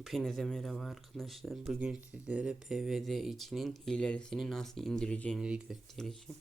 Hepinize merhaba arkadaşlar. Bugün sizlere PVD 2'nin hilesini nasıl indireceğinizi göstereceğim.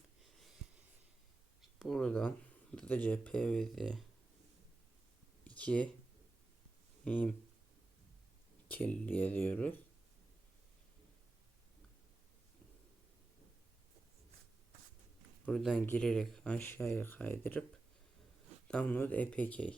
Buradan hızlıca PVD 2 mim kill yazıyoruz. Buradan girerek aşağıya kaydırıp download apk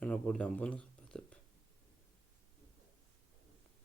sonra buradan bunu kapatıp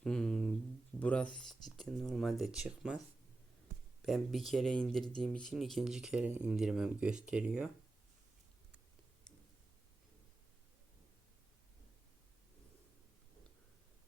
Hmm, burası cidden normalde çıkmaz. Ben bir kere indirdiğim için ikinci kere indirmem gösteriyor.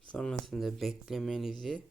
Sonrasında beklemenizi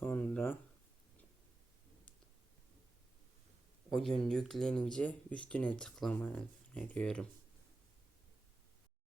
sonra oyun yüklenince üstüne tıklamanı öneriyorum.